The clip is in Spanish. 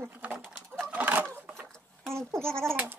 ritmo. Para el puque, para todo el lado.